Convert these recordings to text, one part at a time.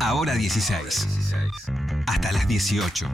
Ahora 16. Hasta las 18.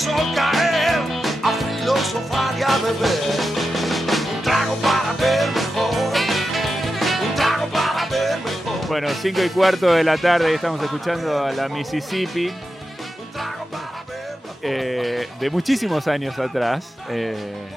Sentarme a ver el sol caer, a filosofar y a beber. Un trago para ver mejor, un trago para ver mejor. Bueno, 5 y cuarto de la tarde estamos escuchando a la Mississippi. Un trago para ver mejor. eh, de muchísimos años atrás. eh,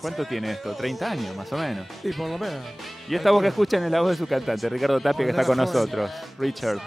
¿Cuánto tiene esto? 30 años más o menos. Sí, por lo menos. Y esta voz que escuchan es la voz de su cantante, Ricardo Tapia, que está con nosotros. Richard,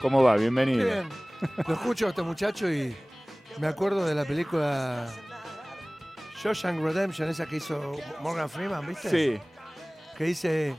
¿cómo va? Bienvenido. Bien. Lo escucho a este muchacho y me acuerdo de la película Shawshank Redemption, esa que hizo Morgan Freeman, ¿viste? Sí, Que dice,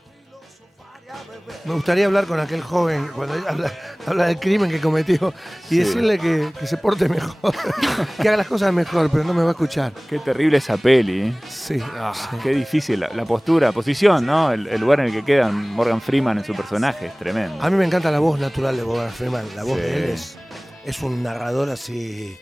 me gustaría hablar con aquel joven cuando habla, habla del crimen que cometió y Sí. decirle que, que se porte mejor, que haga las cosas mejor, pero no me va a escuchar. qué terrible esa peli. ¿eh? Sí, Ah, sí. Qué difícil, la, la postura, posición, ¿no? El, el lugar en el que queda Morgan Freeman en su personaje es tremendo. A mí me encanta la voz natural de Morgan Freeman, la voz Sí. de él es, es un narrador así,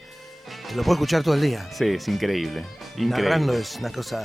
te lo puedo escuchar todo el día. Sí, es increíble. Increíble. narrando es una cosa.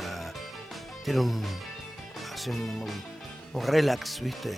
Tiene un. Hace un, un relax, ¿viste?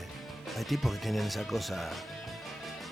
Hay tipos que tienen esa cosa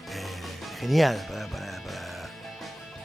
eh, genial para. para- para,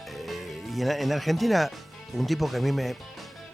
eh, y en, en Argentina, un tipo que a mí me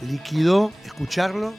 liquidó escucharlo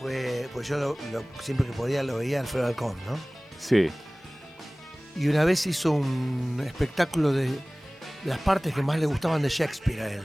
fue. Pues yo lo- lo- siempre que podía lo veía Alfredo Alcón, ¿no? Sí, Y una vez hizo un espectáculo de las partes que más le gustaban de Shakespeare a él.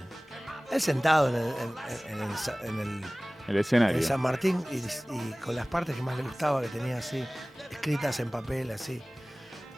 Él sentado en el, en- en el sa- en el el escenario. en San Martín y, y con las partes que más le gustaba, que tenía así, escritas en papel, así.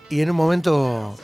Y en un momento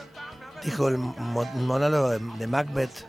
dijo el mo- monólogo de, de Macbeth,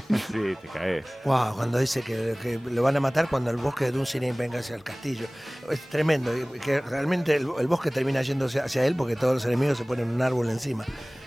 Sí, te caes. wow, cuando dice que, lo van a matar cuando el bosque de Dunsinane venga hacia el castillo. Es tremendo, que realmente el, el bosque termina yéndose hacia él porque todos los enemigos se ponen un árbol encima.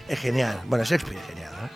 Es genial, bueno, Shakespeare es genial, ¿no?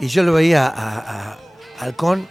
Y yo lo veía a, a Halcón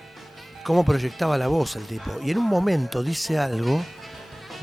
cómo proyectaba la voz el tipo. Y en un momento dice algo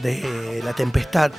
de la tempestad,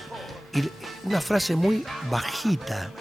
y una frase muy bajita.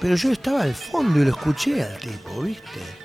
Pero yo estaba al fondo y lo escuché al tipo, ¿viste?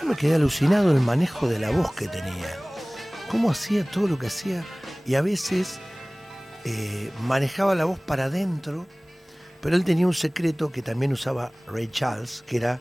Yo me quedé alucinado del manejo de la voz que tenía. Cómo hacía todo lo que hacía. Y a veces eh, manejaba la voz para adentro, pero él tenía un secreto que también usaba Ray Charles, que era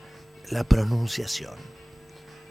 la pronunciación.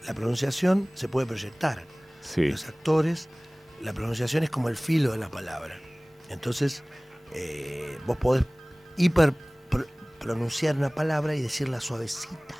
La pronunciación se puede proyectar. Sí. Los actores, la pronunciación es como el filo de la palabra. Entonces, eh, vos podés hiper pro- pronunciar una palabra y decirla suavecita.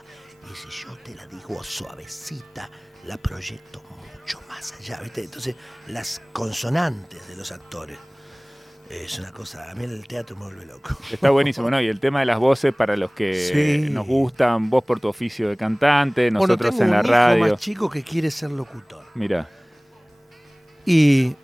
Y si yo te la digo suavecita, la proyecto mucho más allá. ¿viste? Entonces, las consonantes de los actores. Es una cosa, a mí el teatro me vuelve loco. Está buenísimo, ¿no? Y el tema de las voces para los que Sí. nos gustan, vos por tu oficio de cantante, Bueno, nosotros tengo en la un hijo radio. más chico que quiere ser locutor. Mira, Y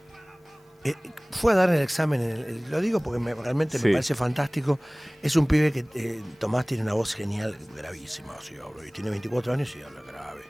eh, fue a dar el examen, en el- el- lo digo porque me- realmente Sí. me parece fantástico. Es un pibe que eh, Tomás tiene una voz genial, gravísima, así habla, y tiene 24 años y habla grave.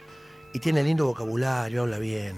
Y tiene lindo vocabulario, habla bien.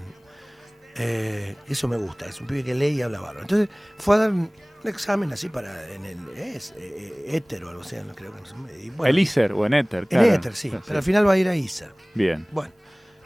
Eh, eso me gusta, es un pibe que lee y habla bárbaro. Entonces fue a dar un examen así para, en el, es, eh, éter o algo así, no creo que no sé. y bueno, el ISER o en Éter, En claro. éter, sí, pero al final va a ir a ISER. Bien. Bueno,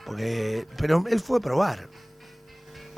porque, pero él fue a probar.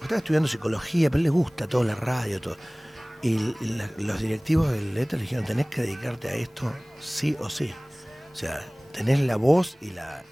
Estaba estudiando psicología, pero él le gusta todo, la radio, todo. Y la- los directivos del ETA le dijeron, tenés que dedicarte a esto sí o sí. O sea, tenés la voz y la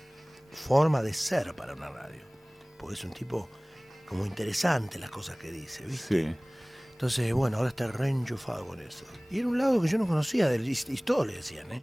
forma de ser para una radio. Porque es un tipo como interesante las cosas que dice, ¿viste? Sí. Entonces, bueno, ahora está reenchufado con eso. Y era un lado que yo no conocía, del, y, y todos le decían, ¿eh?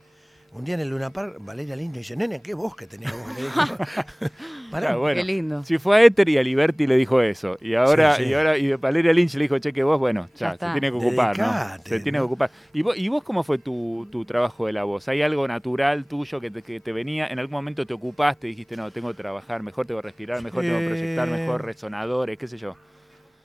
Un día en el Luna Park, Valeria Lindo dice, nene, qué voz que tenés vos. Pará, bueno, Qué lindo. Si fue a Éter y a Liberty le dijo eso. Y ahora, Sí, sí. y ahora, y de Valeria Lynch le dijo, che, que vos, bueno, Ya ya, se tiene que ocupar, ¿no? Se tiene que ocupar. ¿Y vos, y vos cómo fue tu, tu trabajo de la voz? ¿Hay algo natural tuyo que te, que te venía? ¿En algún momento te ocupaste y dijiste, no, tengo que trabajar, mejor tengo que respirar, mejor tengo que proyectar, Eh. mejor resonadores, qué sé yo?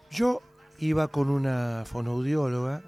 Yo iba con una fonoaudióloga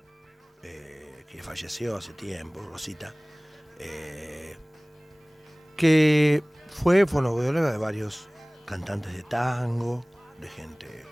eh, que falleció hace tiempo, Rosita. eh, que fue fonoaudióloga de varios cantantes de tango, de gente.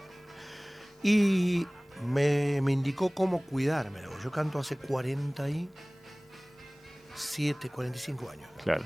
Y me, me indicó cómo cuidarme. la voz. Yo canto hace 47, 45 años. Claro.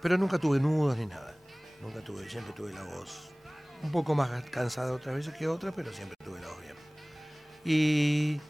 Pero nunca tuve nudos ni nada. Nunca tuve, siempre tuve la voz un poco más cansada otras veces que otras, pero siempre tuve la voz bien. Y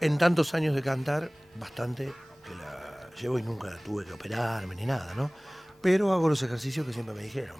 en tantos años de cantar, bastante que la llevo y nunca tuve que operarme ni nada, ¿no? Pero hago los ejercicios que siempre me dijeron.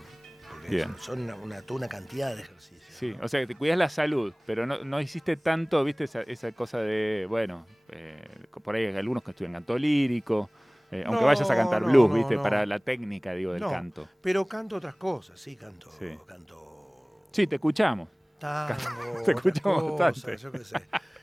Bien. son- una, una, toda una cantidad de ejercicios. Sí, ¿no? o sea, que te cuidas la salud, pero no, no hiciste tanto, viste, esa, esa cosa de, bueno, eh, por ahí hay algunos que estudian canto lírico, eh, aunque No, vayas a cantar blues, viste, para la técnica, digo, del No. canto. Pero canto otras cosas, sí, canto. Sí. Canto Sí, te escuchamos. tango, Te escuchamos cosas, bastante. yo qué sé.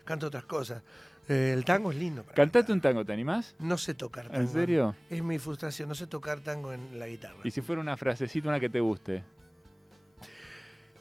Canto otras cosas. Eh, el tango es lindo. Para Cantate cantar. un tango, ¿te animás? No sé tocar tango. ¿En serio? Es mi frustración, no sé tocar tango en la guitarra. Y si fuera una frasecita, una que te guste.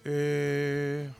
Eh,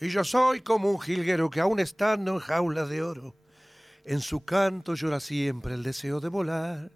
y yo soy como un jilguero que aún estando en jaulas de oro, en su canto llora siempre el deseo de volar.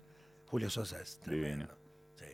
Julio Sosa es tremendo. Sí.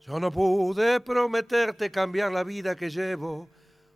Yo no pude prometerte cambiar la vida que llevo,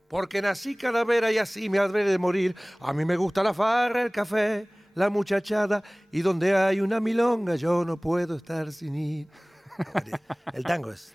porque nací calavera y así me habré de morir. A mí me gusta la farra, el café, la muchachada, y donde hay una milonga yo no puedo estar sin ir. El tango es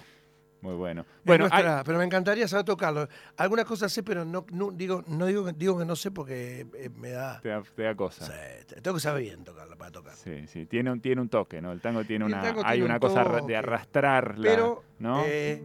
Muy bueno. bueno, hay- pero me encantaría saber tocarlo. Algunas cosas sé, pero no, no- digo, no digo, que- digo que no sé porque eh, me da. te da, te da cosa. Tengo que saber bien tocarlo para tocar. Sí, sí, tiene un, tiene un toque, ¿no? El tango tiene El una, tango hay tiene una un cosa toque. de arrastrar, Pero ¿no? eh,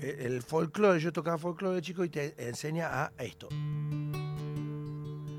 eh, el folclore, yo tocaba folclore de chico y te enseña a esto.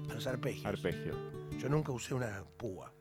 A los arpegios. Arpegio, Yo nunca usé una púa.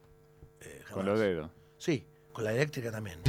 eh, con los dedos. Sí, con la eléctrica también.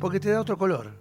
Porque te da otro color.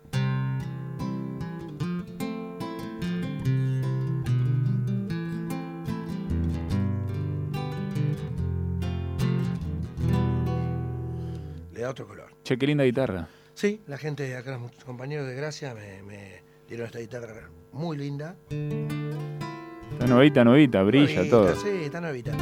Le da otro color. Che, qué linda guitarra. Sí, la gente acá, los compañeros de Gracia, me, me dieron esta guitarra muy linda. Está nuevita, nuevita, brilla Nuevita, todo. Sí, está nuevita.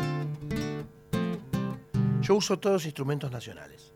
Yo uso todos instrumentos nacionales.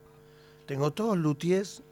Tengo todos luthiers,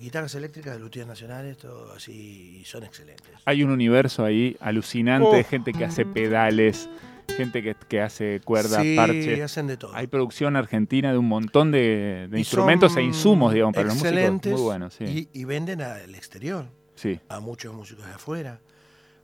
guitarras eléctricas de luthiers nacionales, todo así, y son excelentes. Hay un universo ahí alucinante de Oh. gente que hace pedales, gente que, que hace cuerda, sí, parche. hacen de todo. Hay producción argentina de un montón de, instrumentos son e insumos, digamos, para los músicos. excelentes Muy bueno, sí. y, y venden al exterior, sí. a muchos músicos de afuera,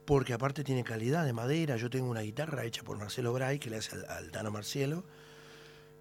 porque aparte tiene calidad de madera. Yo tengo una guitarra hecha por Marcelo Bray, que le hace al, al Tano Marcielo,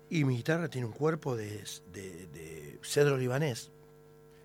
y mi guitarra tiene un cuerpo de, de- de cedro libanés,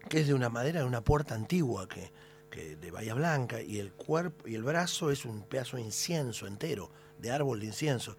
que es de una madera de una puerta antigua que, que de Bahía Blanca, y el cuerpo y el brazo es un pedazo de incienso entero, de árbol de incienso.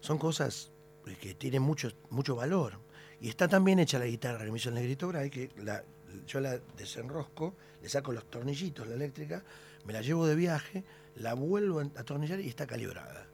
Son cosas eh, que tienen mucho, mucho valor. Y está tan bien hecha la guitarra que me hizo el negrito Bray que la- yo la desenrosco, le saco los tornillitos, la eléctrica, me la llevo de viaje, la vuelvo a atornillar y está calibrada.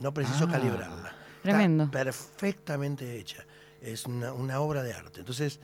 No preciso Ah, calibrarla. tremendo. Está perfectamente hecha. Es una, una obra de arte. Entonces,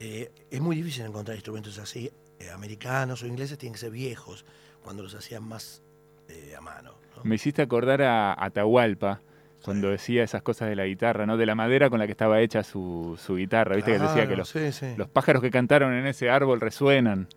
eh, es muy difícil encontrar instrumentos así, eh, americanos o ingleses, tienen que ser viejos, cuando los hacían más eh, a mano. ¿no? Me hiciste acordar a Atahualpa cuando decía esas cosas de la guitarra, ¿no? De la madera con la que estaba hecha su, su guitarra. Viste que decía que los, sí, sí. los pájaros que cantaron en ese árbol resuenan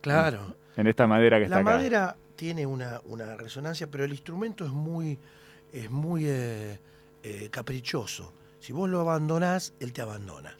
Claro. en esta madera que está La acá. madera tiene una, una resonancia, pero el instrumento es muy, es muy eh, eh, caprichoso. Si vos lo abandonás, él te abandona.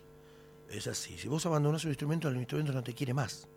Es así. Si vos abandonás un instrumento, el instrumento no te quiere más.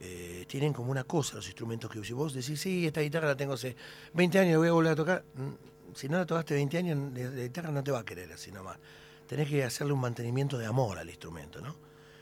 Eh, tienen como una cosa los instrumentos que si vos decís, sí, esta guitarra la tengo hace 20 años, la voy a volver a tocar. mm, Si no la tocaste 20 años, la guitarra no te va a querer así nomás. Tenés que hacerle un mantenimiento de amor al instrumento, ¿no?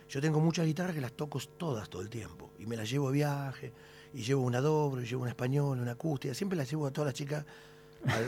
Yo tengo muchas guitarras que las toco todas todo el tiempo. Y me las llevo de viaje, y llevo una doble, y llevo una española, una acústica. Siempre las llevo a todas las chicas a, a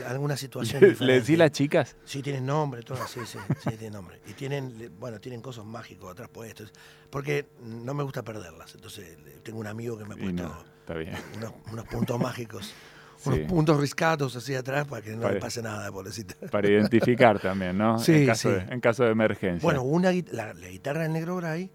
alguna situación ¿Le, decís las chicas? Sí, tienen nombre, todas, sí, sí, sí, tienen nombre. Y tienen, bueno, tienen cosas mágicos atrás puestos. Porque no me gusta perderlas. Entonces, tengo un amigo que me ha puesto no, está bien. unos, unos puntos mágicos, Sí. unos puntos riscados así atrás para que no le pase nada, pobrecita. Para identificar también, ¿no? Sí, en, caso sí. de, en caso de emergencia. Bueno, una, la, la guitarra del Negro Bray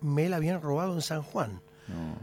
me la habían robado en San Juan. No.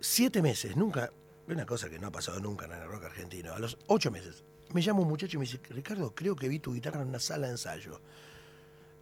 Siete meses, nunca, una cosa que no ha pasado nunca en el rock argentino. A los ocho meses, me llama un muchacho y me dice, Ricardo, creo que vi tu guitarra en una sala de ensayo.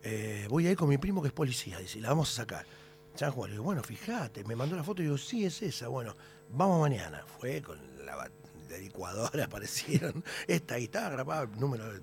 eh, voy a ir con mi primo que es policía, dice, la vamos a sacar. San Juan, le digo, bueno, fíjate, me mandó la foto y digo, sí, es esa, bueno, vamos mañana. Fue con la, licuadora, aparecieron, esta guitarra grabada, número de,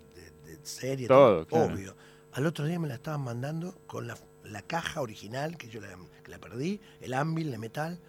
serie, Todo, claro. obvio. Al otro día me la estaban mandando con la, la caja original, que yo la, que la perdí, el ámbil de metal,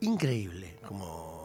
increíble como,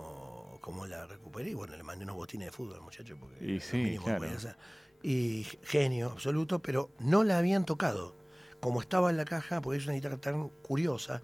como la recuperé. Y bueno, le mandé unos botines de fútbol al muchacho, porque Y sí, claro. podía hacer. Y genio absoluto, pero no la habían tocado. Como estaba en la caja, porque es una guitarra tan curiosa,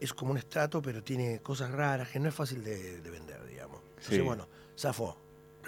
es como un estrato, pero tiene cosas raras que no es fácil de, de vender, digamos. Entonces, Sí. bueno, zafó.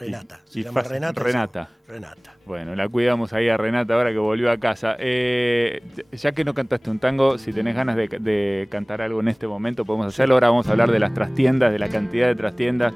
Renata. Y- Se y llama fácil, Renata. Renata. Renata. Bueno, la cuidamos ahí a Renata ahora que volvió a casa. Eh, ya que no cantaste un tango, si tenés ganas de, de cantar algo en este momento, podemos hacerlo. Ahora vamos a hablar de las trastiendas, de la cantidad de trastiendas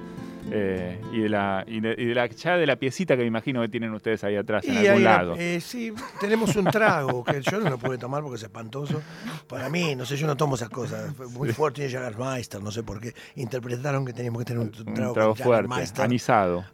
eh, y, de la, y, de, y de la ya de la piecita que me imagino que tienen ustedes ahí atrás en Y algún lado. eh, sí, tenemos un trago que yo no lo pude tomar porque es espantoso. Para mí, no sé, yo no tomo esas cosas. Muy fuerte tiene Jagermeister, no sé por qué. Interpretaron que teníamos que tener un, un trago, trago con fuerte, Jägermeister. anisado.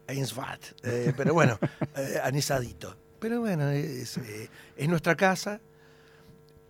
Eh, pero bueno, eh, anisadito. Pero bueno, es, eh, es nuestra casa.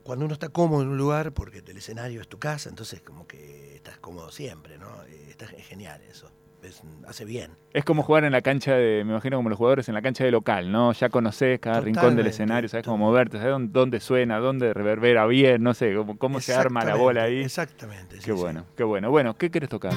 Cuando uno está cómodo en un lugar, porque el escenario es tu casa, entonces como que estás cómodo siempre, ¿no? Eh, está es genial eso. Es- hace bien. Es como jugar en la cancha de, me imagino como los jugadores en la cancha de local, ¿no? Ya conocés cada rincón del escenario, sabés cómo moverte, sabés dónde, dónde suena, dónde reverbera bien, no sé, cómo, cómo se arma la bola ahí. Exactamente. sí, Qué sí. bueno, qué bueno. Bueno, ¿qué querés tocar?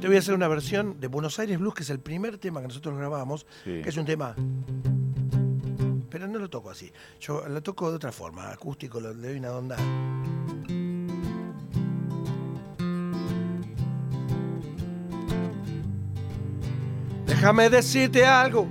Te voy a hacer una versión de Buenos Aires Blues, que es el primer tema que nosotros grabamos, Sí. que es un tema. Pero no lo toco así. Yo lo toco de otra forma, acústico, le doy una onda. Déjame decirte algo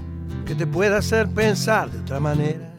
que te pueda hacer pensar de otra manera.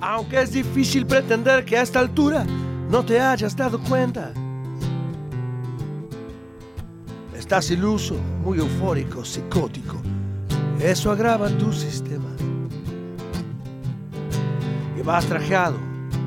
Aunque es difícil pretender que a esta altura no te hayas dado cuenta. Estás iluso, muy eufórico, psicótico. Eso agrava tu sistema. Y vas trajeado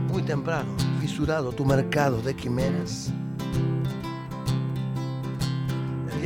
muy temprano, fisurado tu mercado de quimeras.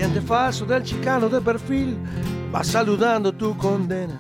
El diente falso del chicano de perfil va saludando tu condena.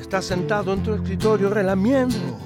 Estás sentado en tu escritorio relamiendo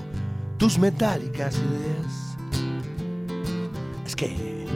tus metálicas ideas. Es que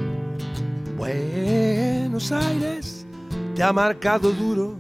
Buenos Aires te ha marcado duro.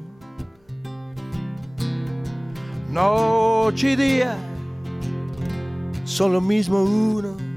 Noche y día son lo mismo uno.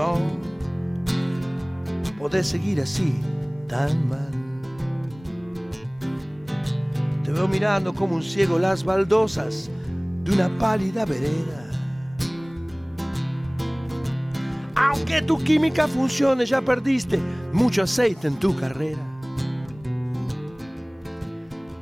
No, podés seguir así tan mal. Te veo mirando como un ciego las baldosas de una pálida vereda. Aunque tu química funcione, ya perdiste mucho aceite en tu carrera.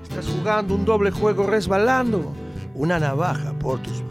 Estás jugando un doble juego resbalando una navaja por tus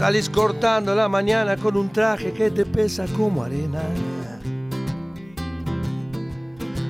Salís cortando la mañana con un traje que te pesa como arena.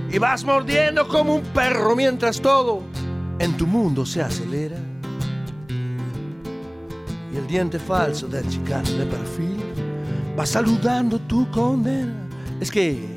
Y vas mordiendo como un perro mientras todo en tu mundo se acelera y el diente falso del chicano de perfil va saludando tu condena. Es que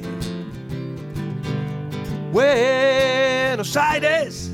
Buenos Aires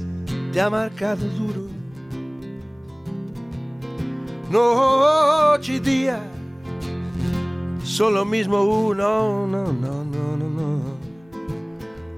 te ha marcado duro. Noche y día son lo mismo uno. No, no, no, no, no.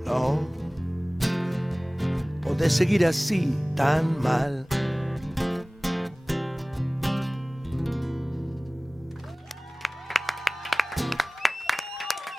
No. Podés seguir así tan mal.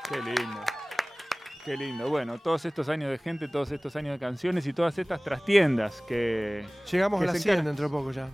Qué lindo. Qué lindo. Bueno, todos estos años de gente, todos estos años de canciones y todas estas trastiendas que Llegamos Que a la se 100 encarga- dentro de poco ya.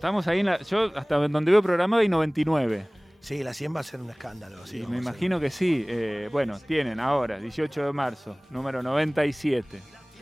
Estamos ahí en la. Yo hasta donde veo programado hay 99. Sí, la 100 va a ser un escándalo. sí, me imagino que sí. Eh, bueno, tienen ahora, 18 de marzo, número 97.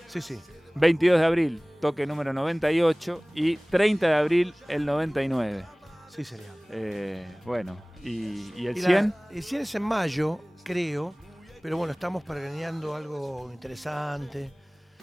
Sí, sí. 22 de abril, toque número 98. Y 30 de abril, el 99. Sí, señor. Eh, bueno, y, y el Y 100. La, el 100 es en mayo, creo. Pero bueno, estamos planeando algo interesante.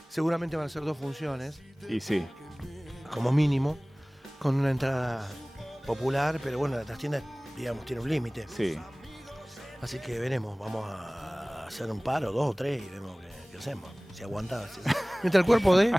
Seguramente van a ser dos funciones, Y sí. como mínimo, con una entrada popular. Pero bueno, la trastienda, digamos, tiene un límite. Sí. Así que veremos. Vamos a hacer un paro, dos o tres, y vemos qué, qué hacemos. Si aguantaba. si- Mientras el cuerpo de.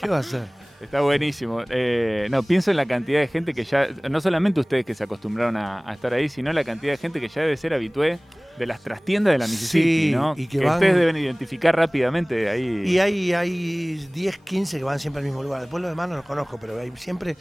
¿Qué va a hacer? Está buenísimo. Eh, no, pienso en la cantidad de gente que ya, no solamente ustedes que se acostumbraron a, a estar ahí, sino la cantidad de gente que ya debe ser habitué de las trastiendas de la Mississippi, Sí, ¿no? y que van- ustedes deben identificar rápidamente ahí. Y hay, hay 10, 15 que van siempre al mismo lugar. Después los demás no los conozco, pero hay siempre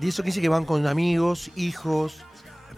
10 o 15 que van con amigos, hijos,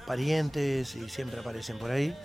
parientes y siempre aparecen por ahí.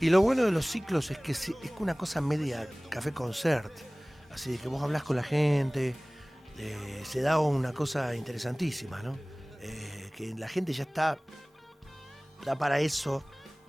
Y lo bueno de los ciclos es que es una cosa media café concert. Así que vos hablas con la gente, eh, se da una cosa interesantísima, ¿no? Eh, que la gente ya está, está para eso,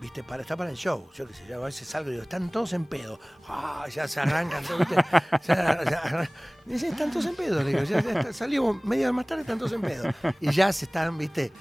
¿viste? Para, está para el show. Yo qué sé, yo a veces salgo y digo, están todos en pedo. Ah, ya se arrancan, ¿viste? Ya- ya dicen, están todos en pedo. Le digo, ya, salimos media hora más tarde, están todos en pedo. Y ya se están, ¿viste?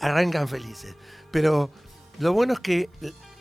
Arrancan felices. Pero lo bueno es que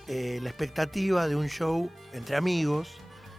eh, la expectativa de un show entre amigos,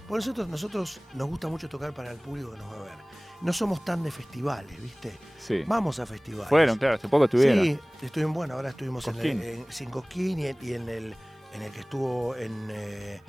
por nosotros, nosotros nos gusta mucho tocar para el público que nos va a ver. No somos tan de festivales, ¿viste? Sí. Vamos a festivales. Fueron, claro, hace poco estuvieron. Sí, estuvimos, bueno, ahora estuvimos en, el, en sin Cosquín y, en- y en el en el que estuvo en, eh,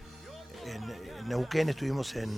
en- en Neuquén, estuvimos en,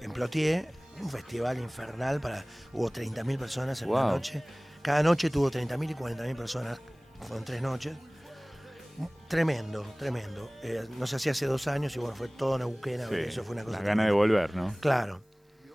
en Plotier, un festival infernal para hubo 30.000 personas en una Wow. noche. Cada noche tuvo 30.000 y 40.000 personas, fueron tres noches. Tremendo, tremendo. Eh, no se hacía hace dos años y bueno, fue todo Neuquén, Sí, eso fue una cosa. Las ganas de volver, ¿no? Claro.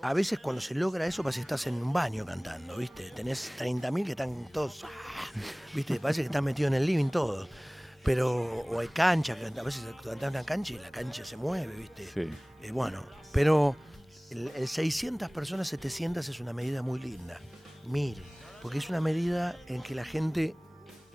A veces cuando se logra eso parece que estás en un baño cantando, ¿viste? Tenés 30.000 que están todos. ¿viste? Parece que están metidos en el living todos. Pero, o hay cancha, que a veces cantás una cancha y la cancha se mueve, ¿viste? Sí. Eh, bueno, pero el, el 600 personas, 700 es una medida muy linda. Mire, porque es una medida en que la gente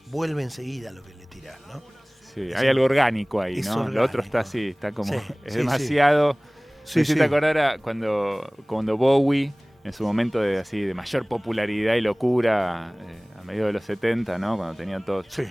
vuelve enseguida a lo que le tirás, ¿no? Sí, Es hay algo orgánico ahí, ¿no? Lo otro está así, está como. Sí, es sí, demasiado. Sí, Me hiciste acordar a cuando, cuando Bowie, en su momento de así de mayor popularidad y locura, eh, a mediados de los 70, ¿no? Cuando tenía todo. Sí.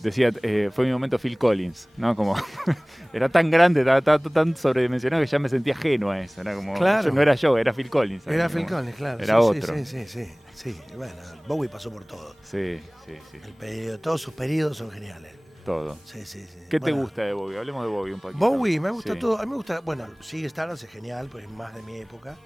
Decía, eh, fue mi momento Phil Collins, ¿no? Como era tan grande, estaba, estaba tan sobredimensionado que ya me sentía ajeno a eso. Era como, Claro. yo- no era yo, era Phil Collins. Era Como- Phil Collins, claro. Era sí, otro. Sí, sí, sí, sí. Sí, bueno, Bowie pasó por todo. Sí, sí, sí. El periodo, todos sus periodos son geniales. Todo. Sí, sí, sí. ¿Qué te gusta de Bowie? Hablemos de Bowie un poquito. Bowie, me gusta Sí. todo. A mí me gusta, bueno, sigue Stardust, es genial, pues es más de mi época.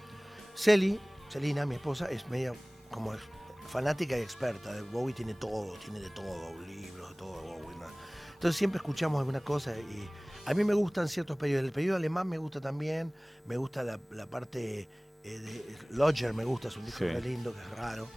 Celi, Celina, mi esposa, es media como es fanática y experta. de Bowie tiene todo, tiene de todo, libros, de todo Bowie. ¿no? Entonces siempre escuchamos alguna cosa y a mí me gustan ciertos periodos. El periodo alemán me gusta también, me gusta la, la parte eh, de Lodger, me gusta, es un disco Sí. lindo, que es raro.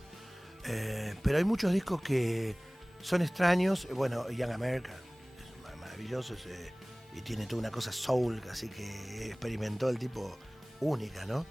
Eh, pero hay muchos discos que son extraños. Bueno, Young America es ma- maravilloso es, eh, y tiene toda una cosa soul, así que experimentó el tipo única, ¿no?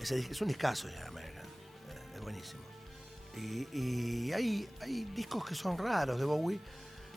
Ese, dis- es un discazo Young America, eh, es buenísimo. Y, y hay, hay discos que son raros de Bowie,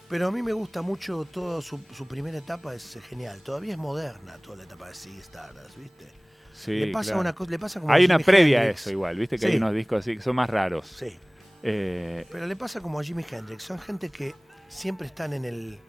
pero a mí me gusta mucho todo su, su primera etapa, es genial. Todavía es moderna toda la etapa de Ziggy Stardust, ¿viste? Sí, le pasa claro. una cosa, le pasa como Hay una previa a eso igual, viste que Sí. hay unos discos así que son más raros. Sí. Eh, Pero le pasa como a Jimi Hendrix, son gente que siempre están en el.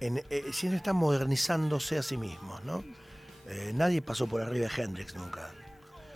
En, eh, siempre están modernizándose a sí mismos, ¿no? Eh, nadie pasó por arriba de Hendrix nunca.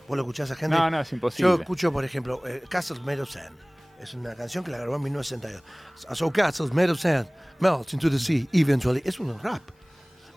Vos lo escuchás a Hendrix. no, no, es imposible. Yo escucho, por ejemplo, eh, Castles Made of Sand. Es una canción que la grabó en 1962. So castles made of sand melt into the sea eventually. Es un rap.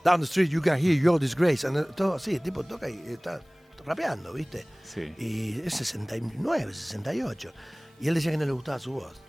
Down the street you can hear your disgrace. And, eh, todo así, el tipo toca y está rapeando, ¿viste? Sí. Y es 69, 68. Y él decía que no le gustaba su voz.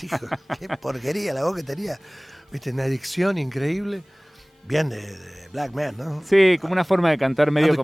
Dijo, qué porquería la voz que tenía. Viste, una adicción increíble. Bien de, de Black Man, ¿no? Sí, como una forma de cantar medio como,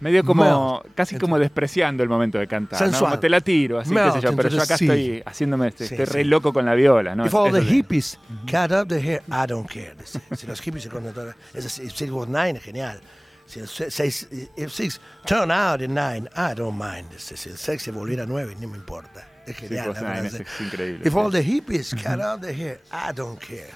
medio como casi como despreciando el momento de cantar. ¿no? Sensual. Como te la tiro, así, qué sé yo, pero yo acá estoy haciéndome, este- Sí, estoy re sí. loco con la viola, ¿no? If all the hippies cut up the hair, I don't care. Si los hippies se cortan toda Es decir, if six was nine, es genial. Si el se- seis, six turn out in nine, I don't mind. Si el seis se volviera a nueve, no me importa. Es genial. la frase. es increíble. If all the hippies cut up the hair, I don't care.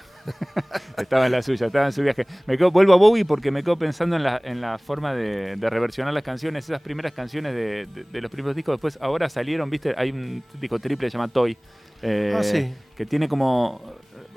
Estaba en la suya, estaba en su viaje. Me quedo, vuelvo a Bowie porque me quedo pensando en la, en la forma de, de reversionar las canciones, esas primeras canciones de, de- de los primeros discos. Después, ahora salieron, viste, hay un disco triple que se llama Toy, eh, Ah, sí. que tiene como,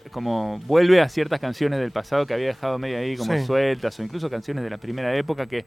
como, vuelve a ciertas canciones del pasado que había dejado medio ahí como Sí. sueltas, o incluso canciones de la primera época que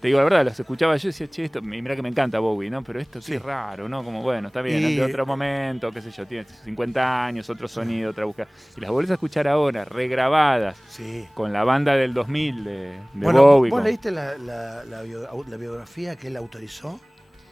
te digo la verdad, los escuchaba yo y decía, che, esto, mira que me encanta Bowie, ¿no? Pero esto Sí. qué raro, ¿no? Como, bueno, está bien, Y- es de otro momento, qué sé yo, tiene 50 años, otro sonido, otra búsqueda. Y las volvés a escuchar ahora, regrabadas, Sí. con la banda del 2000 de, de Bueno, Bowie. ¿vos con- leíste la, la- la bio- au- la biografía que él autorizó?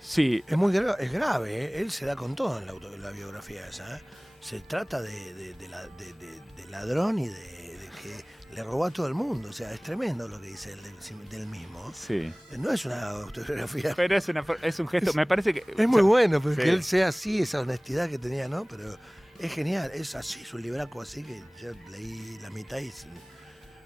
Sí, Es muy gra- es grave, ¿eh? él se da con todo en la, auto- en la biografía esa. ¿eh? Se trata de, de- de la- de- de- de ladrón y de, que le robó a todo el mundo. O sea, es tremendo lo que dice él del, del mismo. sí. No es una autobiografía. Pero es, una, es un gesto, me parece que... Es muy bueno, pero Sí. que él sea así, esa honestidad que tenía, ¿no? Pero es genial, es así, su libraco así que yo leí la mitad y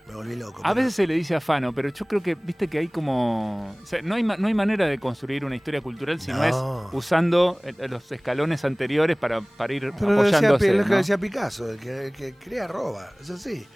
me volví loco. A pero- veces se le dice afano, pero yo creo que, viste que hay como... o sea, no, hay, no hay manera de construir una historia cultural si no, No. es usando eh, los escalones anteriores para, para ir Pero lo decía, apoyándose. lo que ¿no? decía Picasso, el que, el que crea roba, es así.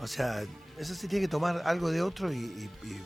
O sea, eso sí tiene que tomar algo de otro y, y- y-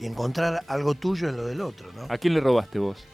y encontrar algo tuyo en lo del otro, ¿no? ¿A quién le robaste vos?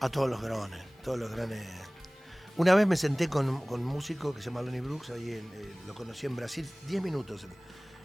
A todos los grones, todos los grones. Una vez me senté con, con un músico que se llama Lonnie Brooks, ahí en- eh, lo conocí en Brasil, 10 minutos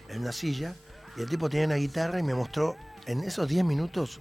en, una silla, y el tipo tenía una guitarra y me mostró en esos 10 minutos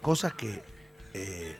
cosas que... eh,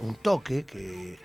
un toque que...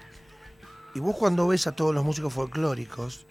Y vos cuando ves a todos los músicos folclóricos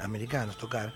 americanos tocar,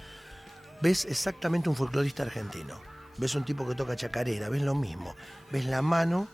ves exactamente un folclorista argentino. Ves un tipo que toca chacarera, ves lo mismo. Ves la mano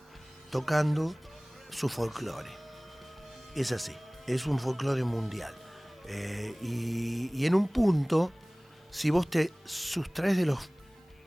tocando su folclore. Es así, es un folclore mundial. Eh, y, y en un punto, si vos te sustraes de los.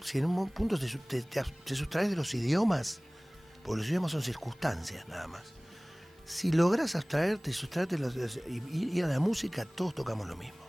Si en un punto te, te- sustraes de los idiomas, porque los idiomas son circunstancias nada más. Si logras abstraerte, sustraerte y ir a la música, todos tocamos lo mismo.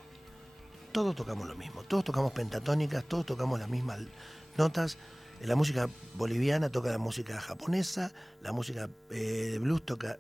Todos tocamos lo mismo. Todos tocamos pentatónicas, todos tocamos las mismas notas. La música boliviana toca la música japonesa, la música eh, de blues toca,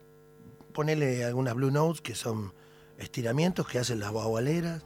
ponele algunas blue notes que son estiramientos que hacen las bagualeras.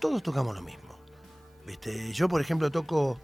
Todos tocamos lo mismo. ¿Viste? Yo, por ejemplo, toco.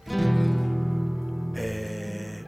eh,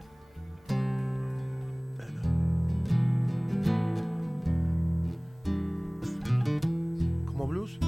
como blues.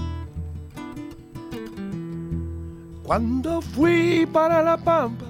Cuando fui para la pampa,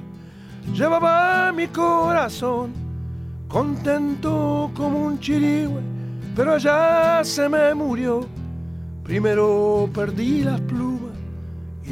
llevaba mi corazón contento como un chirigüe, pero ya se me murió. Primero perdí las plumas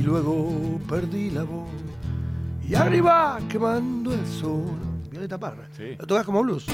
y luego perdí la voz. Y arriba quemando el sol. Violeta Parra. Sí. ¿Lo tocas como blues?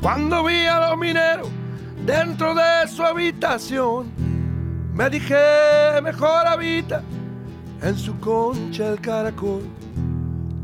Cuando vi a los mineros dentro de su habitación, me dije, mejor habita en su concha el caracol,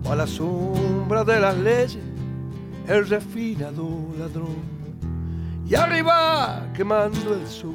o a la sombra de las leyes, el refinado ladrón. Y arriba quemando el sol.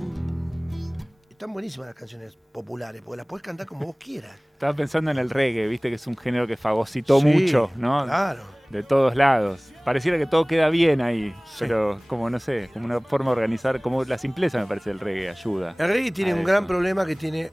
Están buenísimas las canciones populares, porque las puedes cantar como vos quieras. Estaba pensando en el reggae, viste que es un género que fagocitó Sí, mucho, ¿no? Claro. De todos lados. Pareciera que todo queda bien ahí, Sí. pero como no sé, como una forma de organizar, como la simpleza me parece del reggae ayuda. El reggae tiene un eso. gran problema que tiene,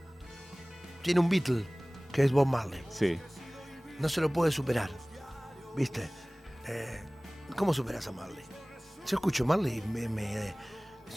tiene un Beatle, que es Bob Marley. Sí. No se lo puede superar. ¿Viste? Eh, ¿Cómo superas a Marley? Yo escucho Marley me, me-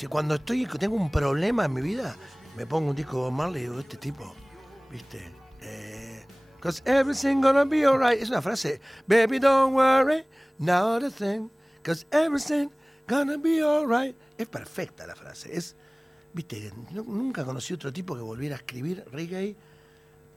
cuando estoy, tengo un problema en mi vida, me pongo un disco de Marley y digo, este tipo, ¿viste? Eh, Cause everything gonna be alright. Es una frase. Baby, don't worry, not a thing. Cause everything gonna be alright. Es perfecta la frase. Es, viste, nu- nunca conocí otro tipo que volviera a escribir reggae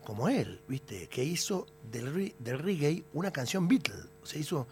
como él, viste, que hizo del, del reggae una canción Beatle. O sea, hizo,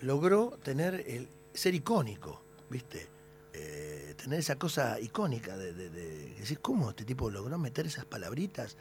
logró tener el, ser icónico, viste. Eh, tener esa cosa icónica de, de, de- decir, ¿cómo este tipo logró meter esas palabritas?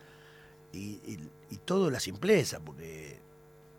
y, y- y todo la simpleza, porque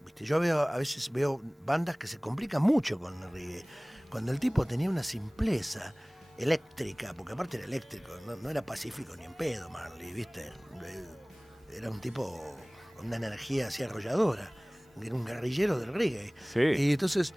viste, yo veo a veces veo bandas que se complican mucho con el reggae. Cuando el tipo tenía una simpleza eléctrica, porque aparte era eléctrico, no, no era pacífico ni en pedo, Marley, ¿viste? Eh, Era un tipo con una energía así arrolladora, era un guerrillero del reggae. Sí. Y entonces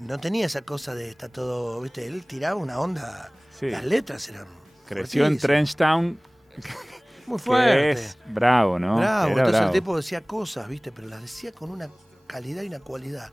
no tenía esa cosa de está todo, ¿viste? Él tiraba una onda, Sí. las letras eran Creció en fuertísimas, Trenchtown, muy que fuerte. es bravo, ¿no? Bravo, Era entonces bravo. el tipo decía cosas, ¿viste? Pero las decía con una calidad y una cualidad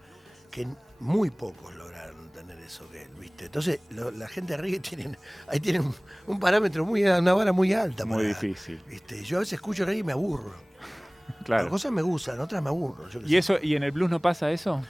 que muy pocos lograron tener eso que él, ¿viste? Entonces, lo- la gente de reggae tienen, ahí tienen un, un parámetro muy, una vara muy alta. Muy para- difícil. ¿viste? Yo a veces escucho reggae y me aburro. Claro. Cosas me gustan, otras me aburro. yo ¿Y sé. eso y en el blues no pasa eso?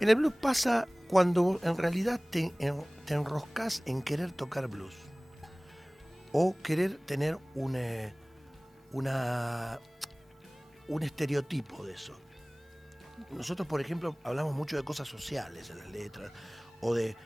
En el blues pasa cuando en realidad te, en- te enroscas en querer tocar blues. O querer tener un, eh, un estereotipo de eso. Nosotros, por ejemplo, hablamos mucho de cosas sociales en las letras. O de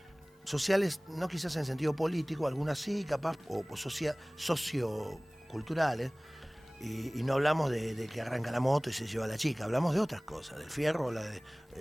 sociales, no quizás en sentido político, algunas sí, capaz, o, o socia- socioculturales. Y, y no hablamos de, de que arranca la moto y se lleva a la chica, hablamos de otras cosas, del fierro, la de,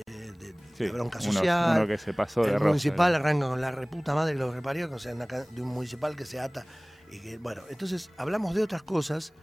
eh, de- Sí, de bronca uno- social. uno que se pasó de el municipal arranca con la reputa madre que lo reparió, o sea, de un municipal que se ata. Y que, bueno, entonces hablamos de otras cosas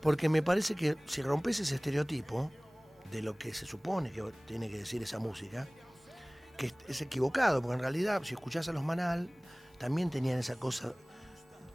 porque me parece que si rompes ese estereotipo de lo que se supone que tiene que decir esa música, que es- es equivocado, porque en realidad, si escuchás a los Manal, también tenían esa cosa.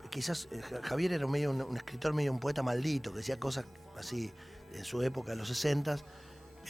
Quizás eh, Ja- Javier era medio un, escritor, medio un poeta maldito, que decía cosas así en su época, en los 60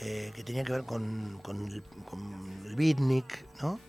eh, que tenían que ver con, con el, con beatnik, ¿no?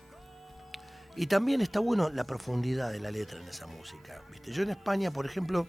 Y también está bueno la profundidad de la letra en esa música. ¿viste? Yo en España, por ejemplo,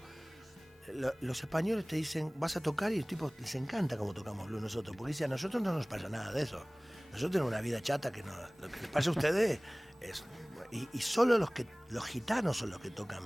lo- los españoles te dicen, vas a tocar y los tipos les encanta cómo tocamos blues nosotros, porque dicen, a nosotros no nos pasa nada de eso. Nosotros tenemos una vida chata que no, lo que les pasa a ustedes es... Y, y solo los que los gitanos son los que tocan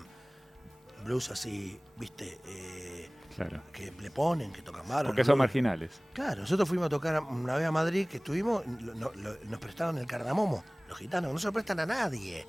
blues así, viste, Eh, Claro. que le ponen, que tocan bárbaro. Porque son blues. marginales. Claro, nosotros fuimos a tocar una vez a Madrid, que estuvimos, lo- lo- lo- nos prestaron el cardamomo, los gitanos, no se lo prestan a nadie.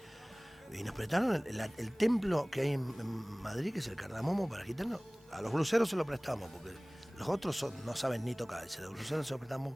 Y nos prestaron el, templo que hay en, en Madrid, que es el cardamomo para gitanos. A los bluseros se lo prestamos, porque los otros son- no saben ni tocar. Dice, los bluseros se lo prestamos,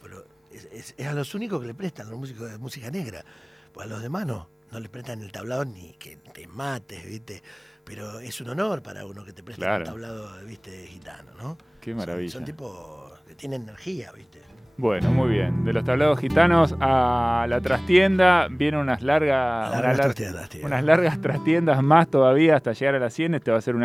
pero es, es- es a los únicos que le prestan, los músicos de música negra. Pues a los demás no, no les prestan el tablado ni que te mates, ¿viste? Pero es un honor para uno que te preste Claro. un tablado, ¿viste? Gitano, ¿no? Qué Son- maravilla. Son, tipos que tienen energía, ¿viste? Bueno, muy bien. De los tablados gitanos a la trastienda vienen unas largas, Largas unas, lar- trastiendas, tío. unas largas trastiendas más todavía hasta llegar a las 100. Este va a ser un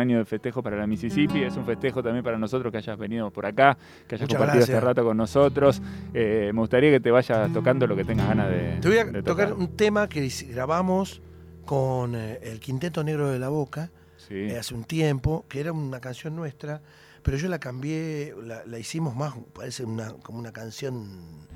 año de festejo para la Mississippi. Es un festejo también para nosotros que hayas venido por acá, que hayas Muchas compartido gracias. este rato con nosotros. Eh, me gustaría que te vayas tocando lo que tengas ganas de, Te voy a de tocar un tema que grabamos con eh, el Quinteto Negro de la Boca Sí. eh, hace un tiempo, que era una canción nuestra, pero yo la cambié, la, la hicimos más, parece una, como una canción,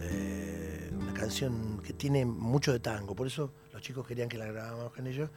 eh, una canción que tiene mucho de tango, por eso los chicos querían que la grabáramos con ellos,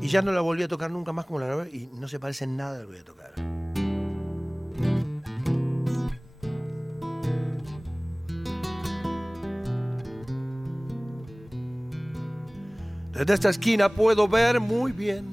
y ya no la volví a tocar nunca más como la grabé, y no se parece en nada a lo que voy a tocar. Desde esta esquina puedo ver muy bien,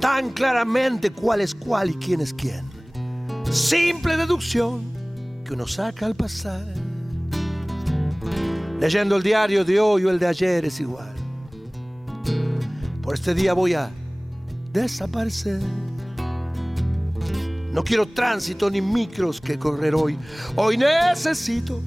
tan claramente cuál es cuál y quién es quién. Simple deducción que uno saca al pasar. Leyendo el diario de hoy o el de ayer es igual. Por este día voy a desaparecer. No quiero tránsito ni micros que correr hoy. Hoy necesito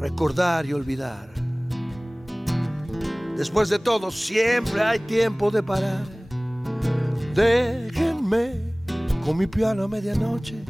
recordar y olvidar. Después de todo, siempre hay tiempo de parar. Déjenme con mi piano a medianoche.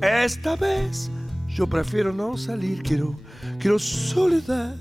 Esta vez yo prefiero no salir. Quiero, quiero soledad.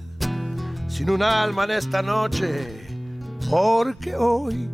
Sin un alma en esta noche. Porque hoy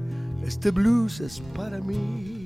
este blues es para mí.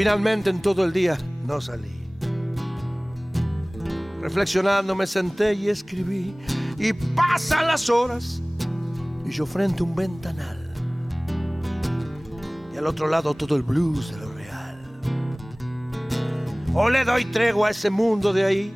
Finalmente en todo el día no salí. Reflexionando me senté y escribí. Y pasan las horas y yo frente a un ventanal. Y al otro lado todo el blues de lo real. O le doy tregua a ese mundo de ahí.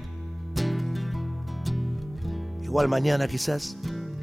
Igual mañana quizás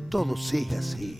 todo siga así.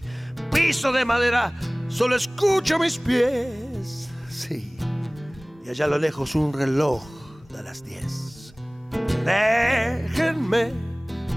Piso de madera, solo escucho mis pies. Y allá a lo lejos un reloj de las 10. Déjenme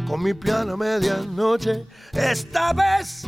con mi piano a medianoche. Esta vez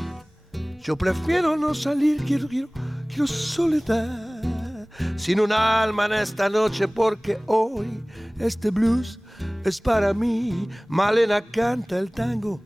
yo prefiero no salir. Quiero, quiero, quiero soledad. Sin un alma en esta noche porque hoy este blues es para mí. Malena canta el tango.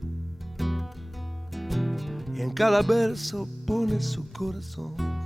Y en cada verso pone su corazón.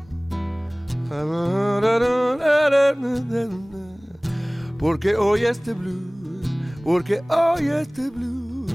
Porque hoy este blues, porque hoy este blues,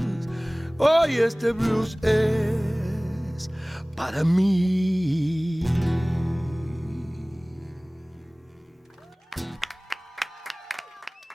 hoy este blues es para mí.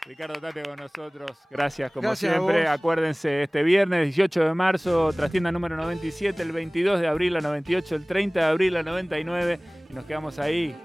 Ricardo Tapia con nosotros. Gracias, como Gracias siempre. Acuérdense, este viernes 18 de marzo, trastienda número 97, el 22 de abril a 98, el 30 de abril a 99. Y nos quedamos ahí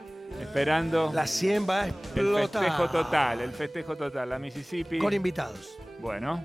esperando La 100 va a el festejo total, el festejo total. La Mississippi. Con invitados. Bueno,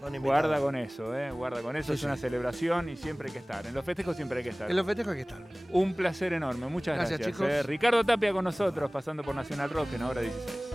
Con invitados. guarda con eso, ¿eh? Guarda con eso. Sí, es sí. una celebración y siempre hay que estar. En los festejos siempre hay que estar. En los festejos hay que estar. Un placer enorme. Muchas Gracias, gracias. chicos. eh. Ricardo Tapia con nosotros, pasando por Nacional Rock en hora 16.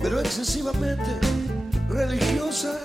Pero excesivamente religiosa.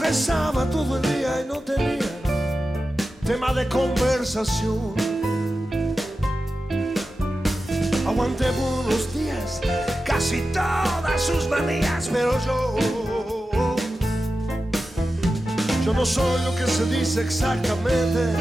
Rezaba todo el día y no tenía tema de conversación. Aguanté por unos días casi todas sus manías, pero yo, yo no soy lo que se dice exactamente,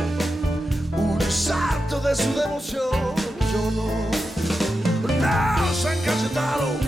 un salto de su devoción, yo no. No, San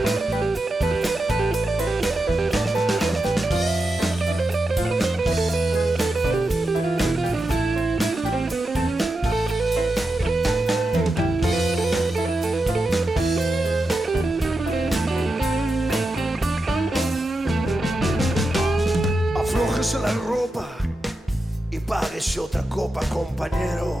otra copa, compañero.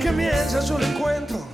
Que mientras yo le cuento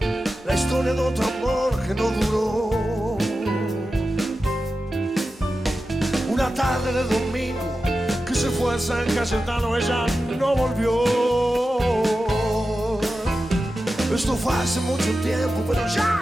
la historia de otro amor que no duró. Una tarde de domingo que se fue a San Cayetano, ella no volvió. Esto fue hace mucho tiempo, pero ya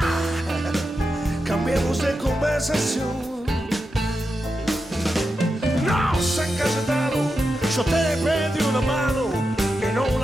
cambiemos de conversación. Cayetano, yo te pedí una mano y no un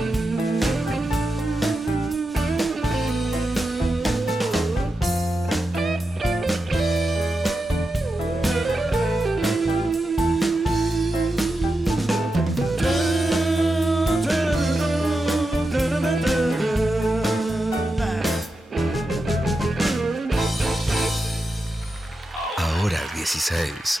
16.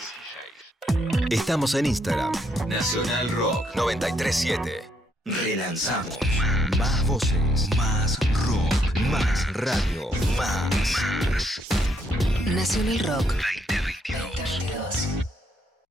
Estamos en Instagram. Nacional Rock 937. Relanzamos. Más voces. Más rock. Más radio. Más. Nacional Rock 2022.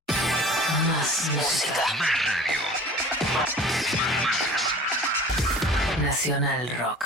Más música. Más radio. Nacional Rock.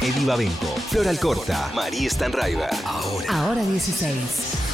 Eddie Babenco. Flor Alcorta. María Stanraiver. Ahora. Ahora 16.